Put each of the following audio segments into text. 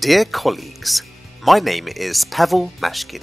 Dear colleagues, my name is Pavel Mashkin.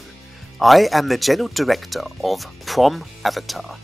I am the General Director of Prom Avatar.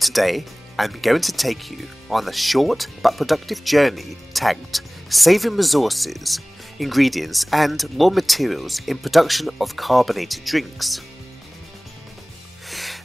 Today, I'm going to take you on a short but productive journey tagged Saving Resources, Ingredients and Raw Materials in Production of Carbonated Drinks.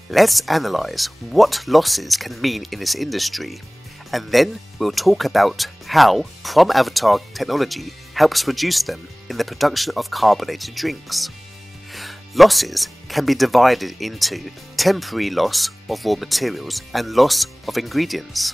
Let's analyse what losses can mean in this industry, and then we'll talk about how Prom Avatar technology helps reduce them in the production of carbonated drinks. Losses can be divided into temporary loss of raw materials and loss of ingredients.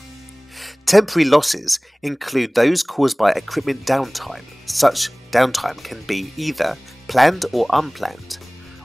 Temporary losses include those caused by equipment downtime. Such downtime can be either planned or unplanned.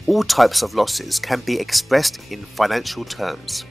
All types of losses can be expressed in financial terms.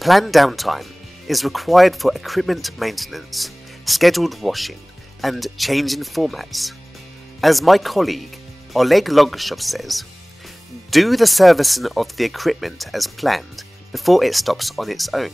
Planned downtime is required for equipment maintenance, scheduled washing, and change in formats. As my colleague Oleg Logashov says, do the servicing of the equipment as planned before it stops on its own.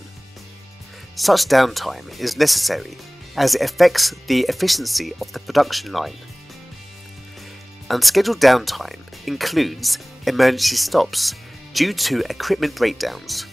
Such downtime is necessary as it affects the efficiency of the production line. Unscheduled downtime includes emergency stops due to equipment breakdowns,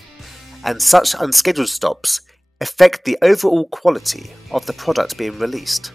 and such unscheduled stops affect the overall quality of the product being released.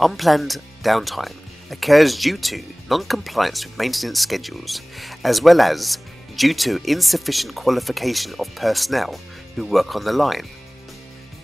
Unplanned downtime occurs due to non-compliance with maintenance schedules, as well as due to insufficient qualification of personnel who work on the line.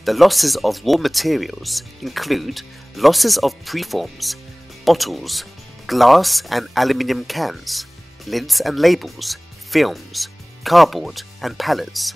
The losses of raw materials include losses of preforms, bottles, glass and aluminium cans, lids and labels, films, cardboard and pallets.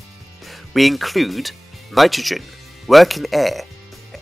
We include nitrogen, working air,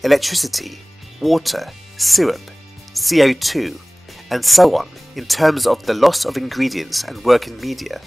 electricity, water, syrup, CO2, and so on in terms of the loss of ingredients and working media.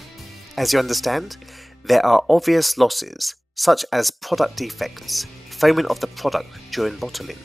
As you understand, there are obvious losses such as product defects, foaming of the product during bottling,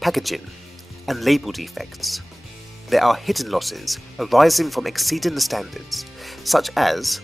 packaging, and label defects. There are hidden losses arising from exceeding the standards, such as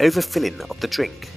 overfilling of the drink,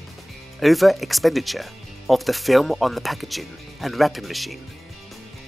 over expenditure of the film on the packaging and wrapping machine,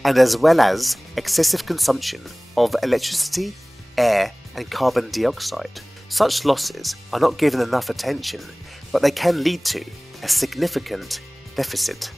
and as well as excessive consumption of electricity, air, and carbon dioxide. Such losses are not given enough attention, but they can lead to a significant deficit.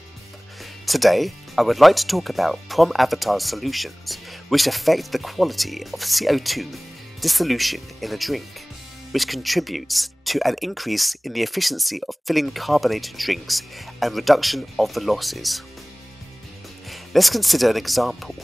Today, I would like to talk about Prom Avatar solutions which affect the quality of CO2 dissolution in a drink, which contributes to an increase in the efficiency of filling carbonated drinks and reduction of the losses. Let's consider an example.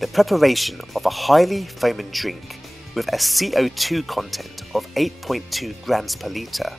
The preparation of a highly foaming drink with a CO2 content of 8.2 grams per litre.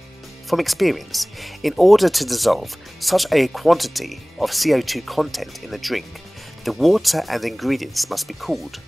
From experience, in order to dissolve such a quantity of CO2 content in a drink, the water and ingredients must be cooled,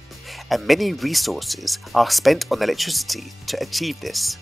and many resources are spent on electricity to achieve this.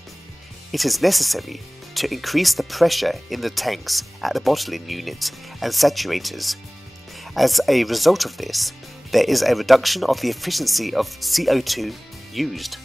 It is necessary to increase the pressure in the tanks at the bottling unit and saturators as a result of this, there is a reduction of the efficiency of CO2 used.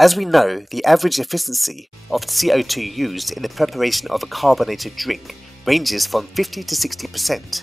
As we know, the average efficiency of CO2 used in the preparation of a carbonated drink ranges from 50 to 60%.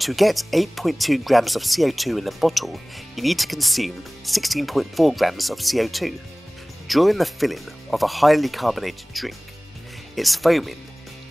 To get 8.2 grams of CO2 in a bottle, you need to consume 16.4 grams of CO2. During the filling of a highly carbonated drink, its foaming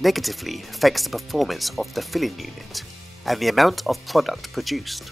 negatively affects the performance of the filling unit and the amount of product produced.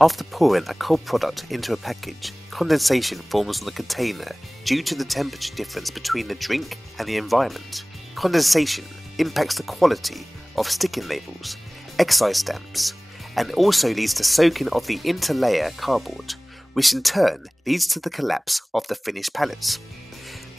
After pouring a cold product into a package, condensation forms on the container due to the temperature difference between the drink and the environment. Condensation impacts the quality of sticking labels, excise stamps, and also leads to soaking of the interlayer cardboard, which in turn leads to the collapse of the finished pallets.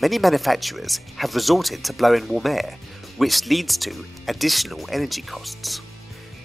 Many manufacturers have resorted to blowing warm air, which leads to additional energy costs.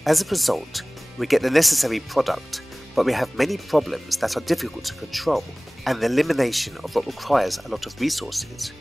As a result, we get the necessary product, but we have many problems that are difficult to control, and the elimination of what requires a lot of resources.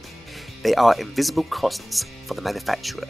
They are invisible costs for the manufacturer,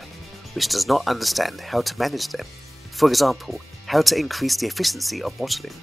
which does not understand how to manage them. For example, how to increase the efficiency of bottling.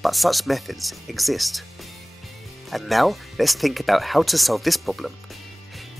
But such methods exist. And now let's think about how to solve this problem.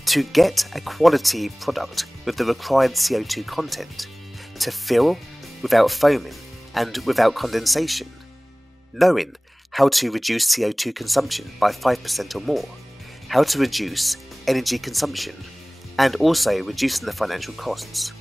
To get a quality product with the required CO2 content, to fill without foaming and without condensation. knowing how to reduce CO2 consumption by 5% or more, how to reduce energy consumption, and also reducing the financial costs.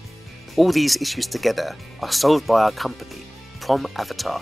All these issues together are solved by our company, Prom Avatar.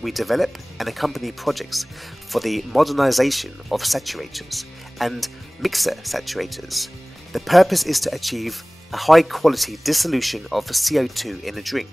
We develop and accompany projects for the modernization of saturators and mixer saturators. The purpose is to achieve a high quality dissolution of CO2 in a drink.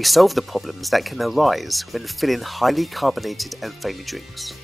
We solve the problems that can arise when filling highly carbonated and foamy drinks.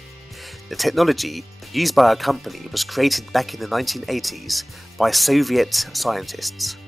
The technology used by our company was created back in the 1980s by Soviet scientists.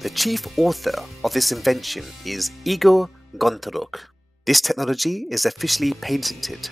The chief author of this invention is Igor Gontaruk. This technology is officially patented.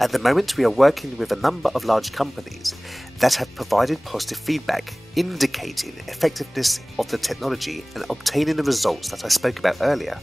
At the moment, we are working with a number of large companies that have provided positive feedback indicating effectiveness of the technology and obtaining the results that I spoke about earlier.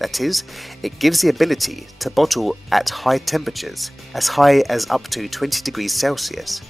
That is, it gives the ability to bottle at high temperatures, as high as up to 20 degrees Celsius.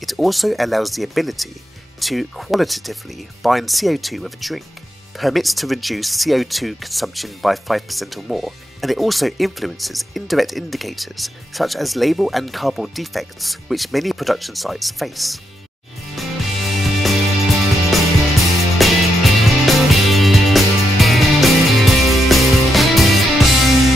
It also allows the ability to qualitatively bind CO2 with a drink, permits to reduce CO2 consumption by 5% or more, and it also influences indirect indicators such as label and cardboard defects which many production sites face.